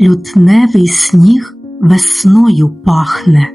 Лютневий сніг весною пахне.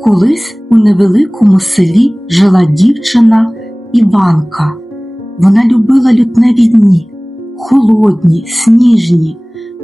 Колись у невеликому селі жила дівчина Іванка. Вона любила лютневі дні, холодні, сніжні,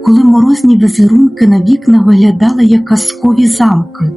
коли морозні візерунки на вікнах виглядали як казкові замки.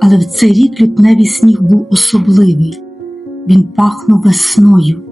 Але в цей рік лютневий сніг був особливий. Він пахнув весною.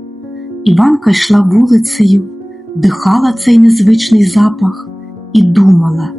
Іванка йшла вулицею, дихала цей незвичний запах і думала,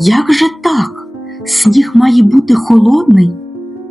як же так? Сніг має бути холодний,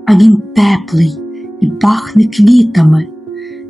а він теплий і пахне квітами.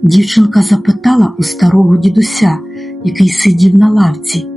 Дівчинка запитала у старого дідуся, який сидів на лавці.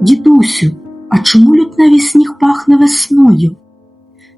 Дідусю, а чому лютневий сніг пахне весною?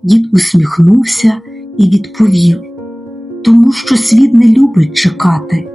Дід усміхнувся і відповів тому що світ не любить чекати.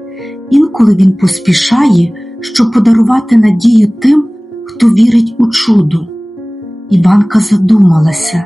Інколи він поспішає, щоб подарувати надію тим, хто вірить у чудо. Іванка задумалася,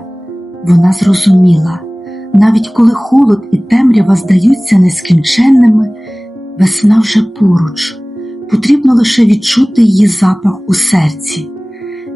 вона зрозуміла, навіть коли холод і темрява здаються нескінченними, весна вже поруч, потрібно лише відчути її запах у серці.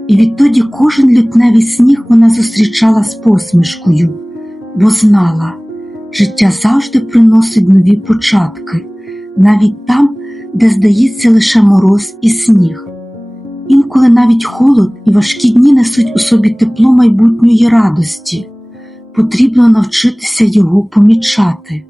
І відтоді кожен лютневий сніг вона зустрічала з посмішкою, бо знала, життя завжди приносить нові початки, навіть там, де здається лише мороз і сніг. Інколи навіть холод і важкі дні несуть у собі тепло майбутньої радості, потрібно навчитися його помічати.